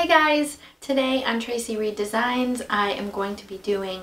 Hey guys, today on Tracie Reed Designs I am going to be doing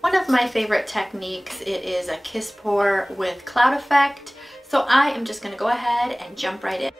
one of my favorite techniques. It is a kiss pour with cloud effect. So I am just going to go ahead and jump right in.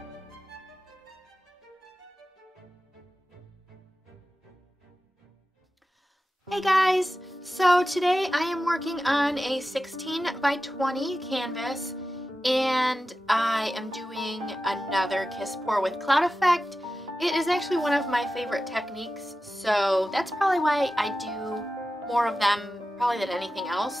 Hey guys! So today I am working on a 16 by 20 canvas and I am doing another kiss pour with cloud effect. It is actually one of my favorite techniques so that's probably why I do more of them probably than anything else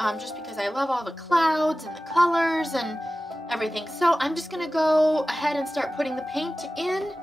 um, just because I love all the clouds and the colors and everything. So I'm just gonna go ahead and start putting the paint in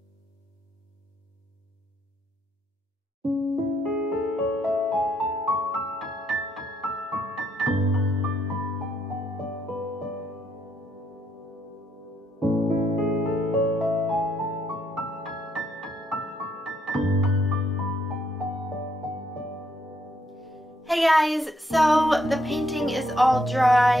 Hey guys, so the painting is all dry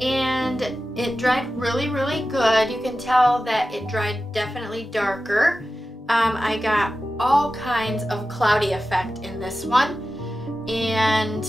and it dried really, really good. You can tell that it dried definitely darker. Um, I got all kinds of cloudy effect in this one and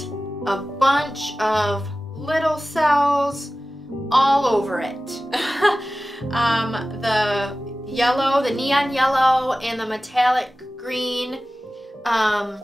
a bunch of little cells all over it. um, the yellow, the neon yellow and the metallic green um,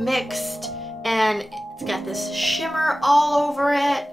mixed and it's got this shimmer all over it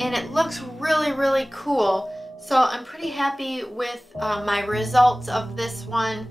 and it looks really, really cool. So I'm pretty happy with uh, my results of this one.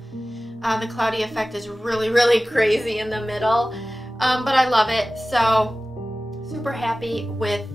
Uh, the cloudy effect is really, really crazy in the middle, um, but I love it. So super happy with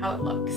how it looks.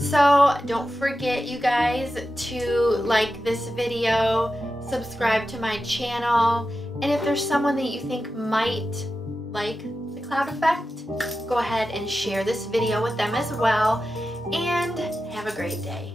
So don't forget you guys to like this video, subscribe to my channel, and if there's someone that you think might like cloud effect, go ahead and share this video with them as well. And have a great day.